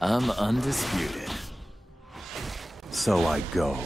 I'm undisputed. So I go.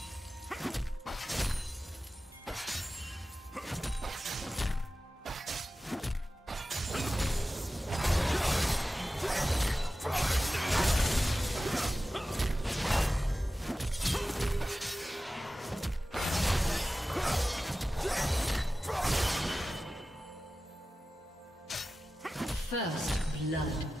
First blood.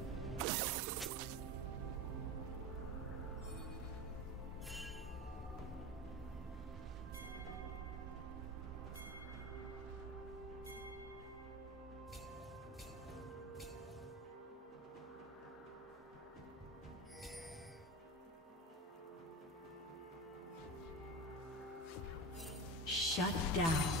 Shut down.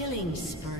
Killing spree.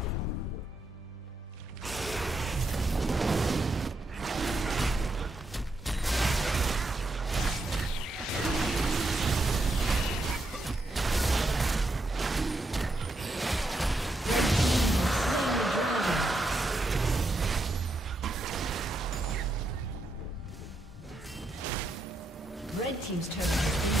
Team's turret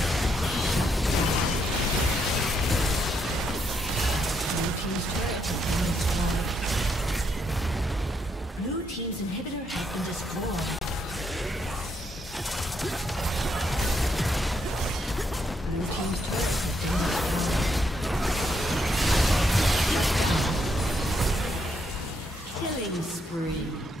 Killing spree.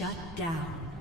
Down.